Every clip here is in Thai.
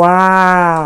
ว้าว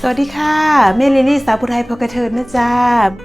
สวัสดีค่ะ เมลิลี่สาวผู้ไทยพอกระเทินนะจ๊ะ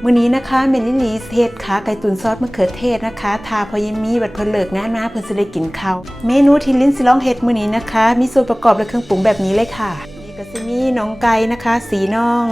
มื้อนี้นะคะเมลิลี่เทศขาไก่ตุ๋นซอสมะเขือเทศนะคะ ทาพอยมีบัดเพนเลิกงานมาเพิ่นสิได้กินข้าวเมนูที่ลิ้นสิร้องเฮ็ดมื้อนี้นะคะ มีส่วนประกอบและเครื่องปรุงแบบนี้เลยค่ะนี่ก็สิมีน้องไก่นะคะ สีน่อง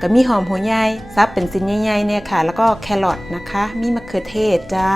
ก็มีหอมหัวใหญ่ซับเป็นชิ้นใหญ่ๆเนี่ยค่ะ แล้วก็แครอทนะคะ มีมะเขือเทศจ้า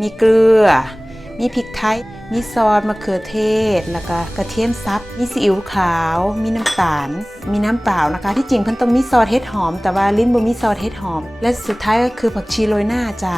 มีเกลือ มีพริกไทย มีซอสมะเขือเทศแล้วก็กระเทียมซับมีซีอิ๊วขาว มีน้ำตาล มีน้ำเปล่านะคะ ที่จริงเพิ่นต้องมีซอสเห็ดหอม แต่ว่าลิ้นบ่มีซอสเห็ดหอม และสุดท้ายก็คือผักชีโรยหน้าจ้า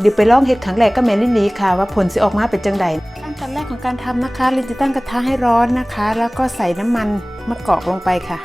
เดี๋ยวไปลองเห็ดครั้งแรกก็แมนลินลีค่ะ ว่าผลสิออกมาเป็นจังใดขั้นตอนแรกของการทำนะคะ ลินจะตั้งกระทะให้ร้อนนะคะ แล้วก็ใส่น้ำมันมะกอกลงไปค่ะ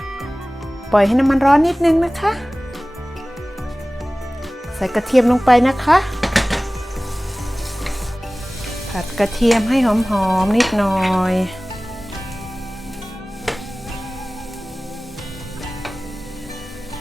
ปล่อยให้น้ำมันร้อนนิดนึงนะคะ ใส่กระเทียมลงไปนะคะ ผัดกระเทียมให้หอมๆนิดหน่อย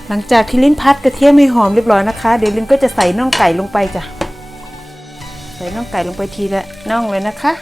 หลังจากที่ลิ้นพัดกระเทียมให้หอมเรียบร้อยนะคะ เดี๋ยวลิ้นก็จะใส่น่องไก่ลงไปจ้ะ ใส่น่องไก่ลงไปทีละน่องเลยนะคะ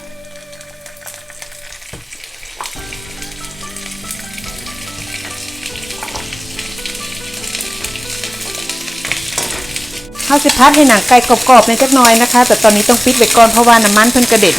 ข้าวสิพัดให้หนังไก่กรอบๆในจักหน่อยนะคะ แต่ตอนนี้ต้องปิดไว้ก่อนเพราะว่าน้ำมันเพิ่นกระเด็น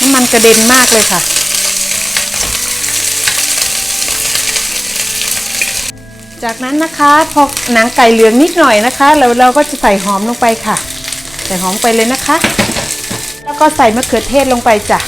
น้ำมันกระเด็นมากเลยค่ะ จากนั้นนะคะพอหนังไก่เหลืองนิดหน่อยนะคะแล้วเราก็จะใส่หอมลงไปค่ะ ใส่หอมไปเลยนะคะ แล้วก็ใส่มะเขือเทศลงไปจ้ะ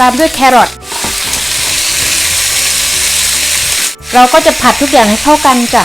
ตามด้วยแครอทเราก็จะผัดทุกอย่างให้เข้ากันจ้ะ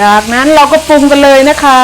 จากนั้นเราก็ปรุงกันเลยนะคะ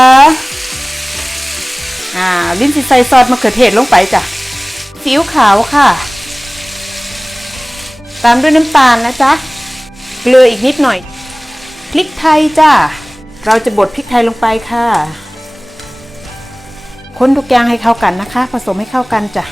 อ่า ลิ้นสิใส่ซอสมะเขือเทศลงไปจ้ะซีอิ๊วขาวค่ะ ตามด้วยน้ำตาลนะจ๊ะ เกลืออีกนิดหน่อย พริกไทยจ้ะ เราจะบดพริกไทยลงไปค่ะ คนทุกอย่างให้เข้ากันนะคะ ผสมให้เข้ากันจ้ะ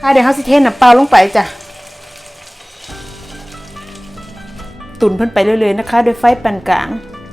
ค่ะเดี๋ยวเขาสิเทน้ำเปล่าลงไปจ้ะ ตุนเพิ่นไปเรื่อยๆนะคะโดยไฟปานกลาง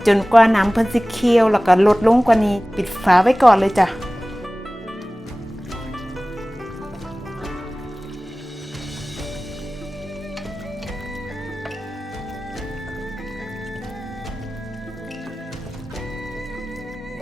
จนกว่าน้ำเพิ่นสิเคี่ยวแล้วก็ลดลงกว่านี้ ปิดฝาไว้ก่อนเลยจ้ะ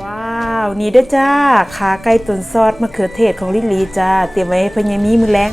ว้าวนี่เด้จ้าขาไก่ตุนซอสมะเขือเทศของลิลลีจ้าเตรียมไว้ให้พญามีมือแรง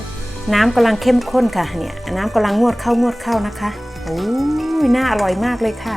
น้ำกำลังเข้มข้นค่ะเนี่ยน้ำกำลังงวดเข้างวดเข้านะคะโอ้ ยน่าอร่อยมากเลยค่ะ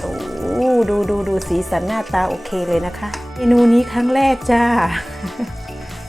โอ้ดูดูดูสีสันหน้าตาโอเคเลยนะคะ เมนูนี้ครั้งแรกจ้า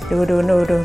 ดูดูดูดู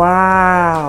ว้าว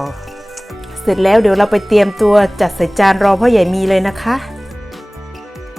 เสร็จแล้วเดี๋ยวเราไปเตรียมตัวจัดใส่จานรอพ่อใหญ่มีเลยนะคะ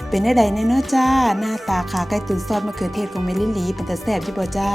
เป็นได้ใดแน่เนอะจ้า หน้าตาขาไก่ตุ๋นซอสมะเขือเทศของเมลิลีเป็นต่แซ่บที่บ่จ้า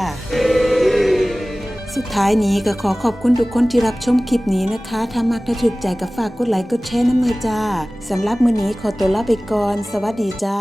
สุดท้ายนี้ก็ขอขอบคุณทุกคนที่รับชมคลิปนี้นะคะ ถ้ามักถ้าถึกใจก็ฝากกดไลค์กดแชร์น้ำเมยจ้าสำหรับมื้อนี้ขอตัวลาไปก่อน สวัสดีจ้า